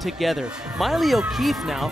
together. Maile O'Keefe now,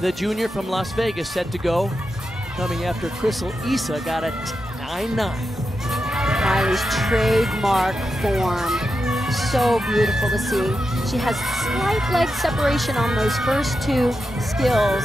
the junior from Las Vegas, set to go. Coming after Cristal Isa got a 9 9. Maile's trademark form. So beautiful to see. She has slight leg separation on those first two skills.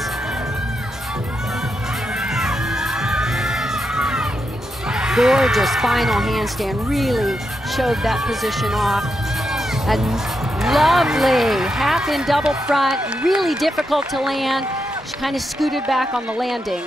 Gorgeous final handstand. Really showed that position off. And lovely half in double front. Really difficult to land. She kind of scooted back on the landing.